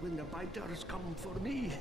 when the biters come for me,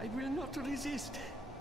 I will not resist.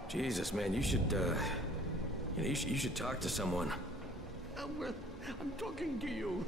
Jesus, man, you should, uh... You, know, you, should, you should talk to someone. Uh, well, I'm talking to you.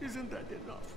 Isn't that enough?